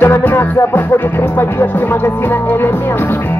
Эта номинация проходит при поддержке магазина «Элемент».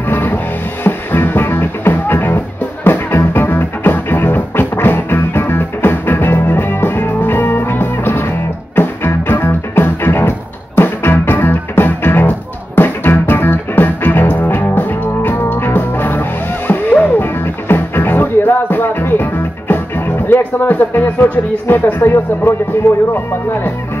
2, 3. Лек становится в конец очереди, снег остается против него, Юров, погнали.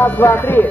Раз, два, три.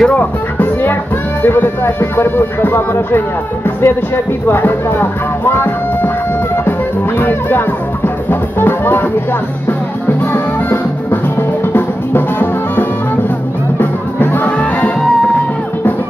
Юрок, снег, ты вылетаешь из борьбы, у тебя два поражения. Следующая битва это Мак и Ганс. Мак и Ганс.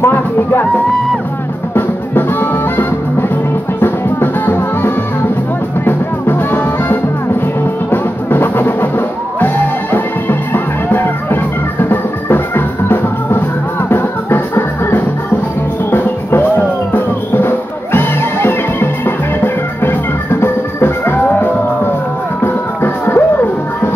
Мак и Ганс.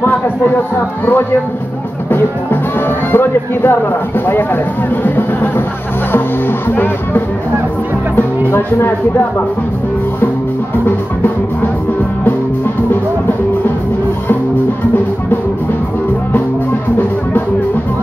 Мак остается против против Кидармара. Поехали. Начинает Кидармар.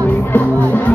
Эй,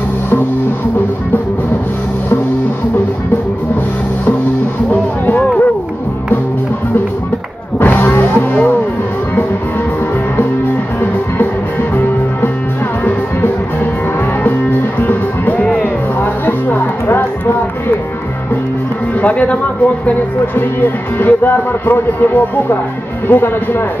него Бука. Бука начинает.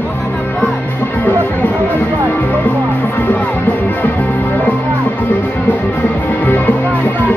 Е!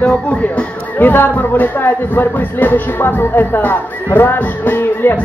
У Буки. И Дармар вылетает из борьбы. Следующий батл это Раш и Лекс.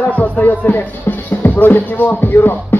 Раша остается Лекс. Против него Юро.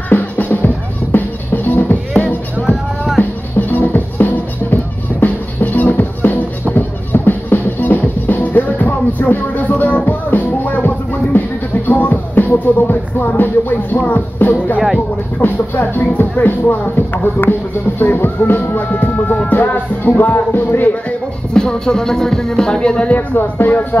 Here it comes, you hear it is, so there it was. But where was it when you needed to be caught? Equal to the waistline when your waist rhymes. So you got Yay. flow when it comes to fat beats and baseline. I heard the rumors in the stables, we're moving like the tumors on tables. Moving for the women that are able to turn to the next thing you know. Победа Лексу остается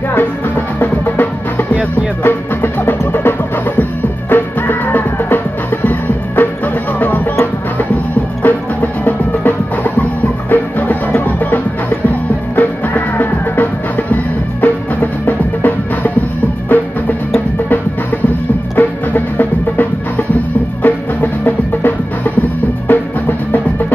Ганс. Нет, нету.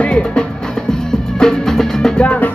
Три. Ганс.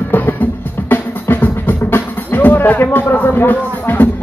Таким образом,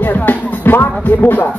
нет, Мак и Бука.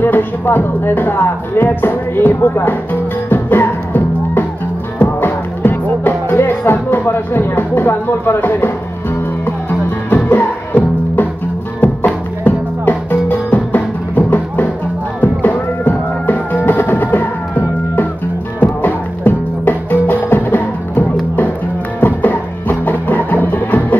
Следующий батл это Лекс и Бука. Лекс одно поражение, Бука ноль поражений.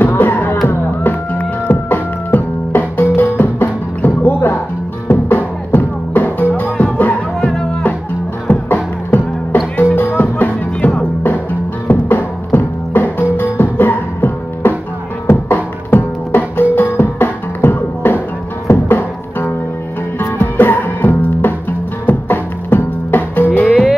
Yeah.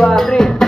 quatro,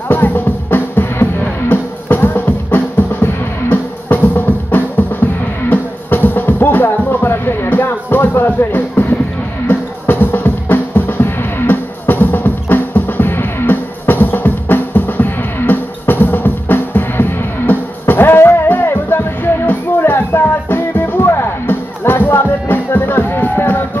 Catarina Vista,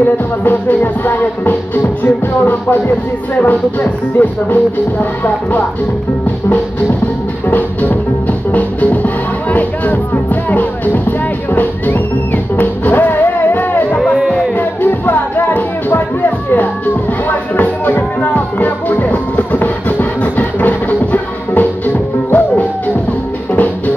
победитель этого сражения станет чемпионом по версии 7 to 10. Здесь на выйдет на 2.